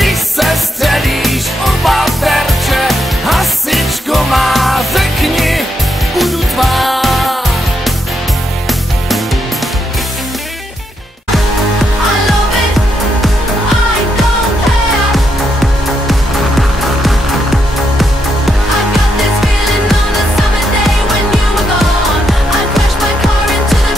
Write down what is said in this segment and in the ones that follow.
Teče,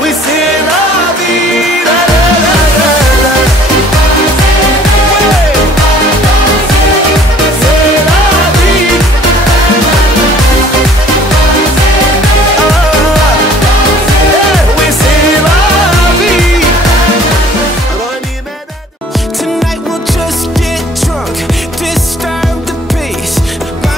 We say la vida.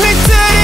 Me to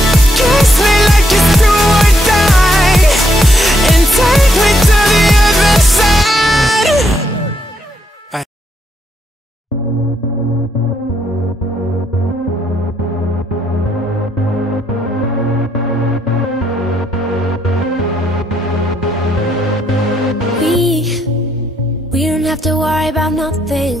have to worry about nothing.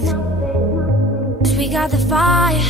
Cause we got the fire,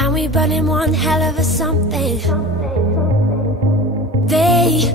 and we burning one hell of a something. They,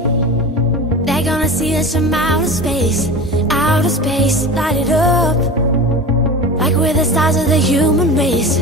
they're gonna see us from outer space, outer space, light it up. Like we're the stars of the human race,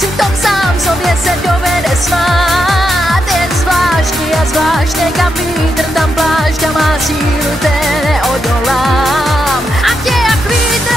přitom sám sobě se dovede smát. Jen zvláštní a zvláštně kam vítr, tam plášť a má sílu, té neodolám. A tě jak vítr,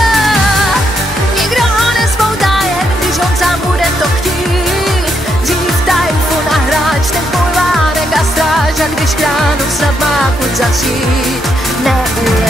nikdo ho nespoutá, jen když on sám bude to chtít. Dřív tajfun a hráč, ten vánek a stráž A když kránu snad má chuť začít, neuletí